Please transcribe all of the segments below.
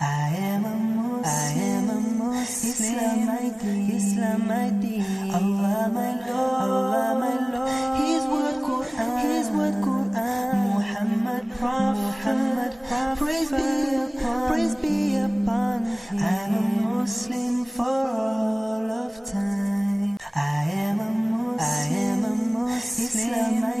I am a Muslim, I am a Muslim. Islam my deen, Islam my deen. Allah my Lord, Allah my Lord. His word Quran, His word Quran. Muhammad Prophet, Muhammad Prophet. Praise be upon, praise be upon. I'm a Muslim for all of time. I am a Muslim, I am a Muslim. Islam my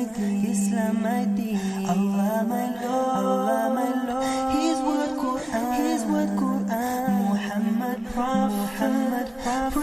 deen, Islam my deen. Allah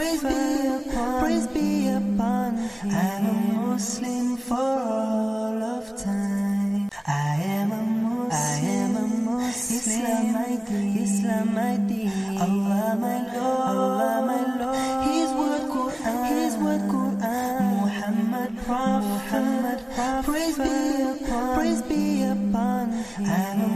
Praise be upon, praise be upon. I'm a Muslim for all of time. I am a Muslim, I am a Muslim. Islam my deen, Islam my deen. Allah my Lord, Allah my Lord. His word Quran, His word Quran. Muhammad Prophet, Muhammad Prophet. Praise be upon, praise be upon. I'm a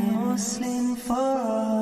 Muslim for all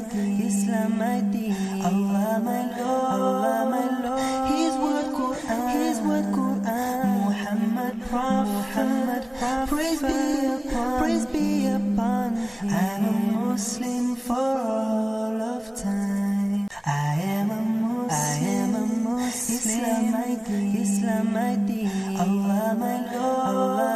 Islam my deen, Islam my deen. Allah my Lord, Allah my Lord. His word Quran, His word Quran. Muhammad Prophet, Muhammad Prophet. Praise be upon, praise be upon. I'm a Muslim for all of time. I am a Muslim, I am a Muslim. Islam my deen, Islam my deen. Allah my Lord, Allah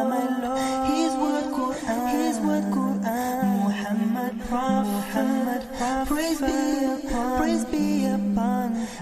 my Lord. His word Quran, His word Quran. Muhammad Prophet.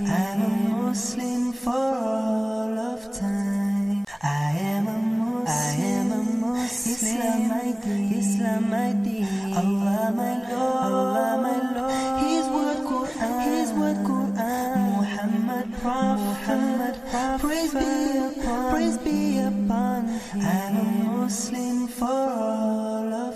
Upon. I'm a Muslim for all of time. I am a Muslim, I am a Muslim. Islam my deen, Islam my deen. Allah my Lord, Allah my Lord. His word Quran, His word Quran. Muhammad Prophet, Muhammad Prophet. Praise be upon, praise be upon. I'm a Muslim for all of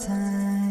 time.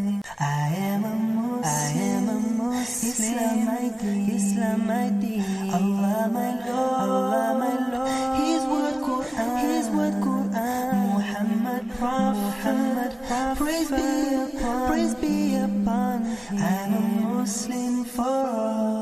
My deen, Islam deen. Allah my Lord, Allah my Lord. His word Quran, His word Quran. Muhammad Prophet, Muhammad Prophet. Praise be upon, praise be upon. I'm a Muslim for all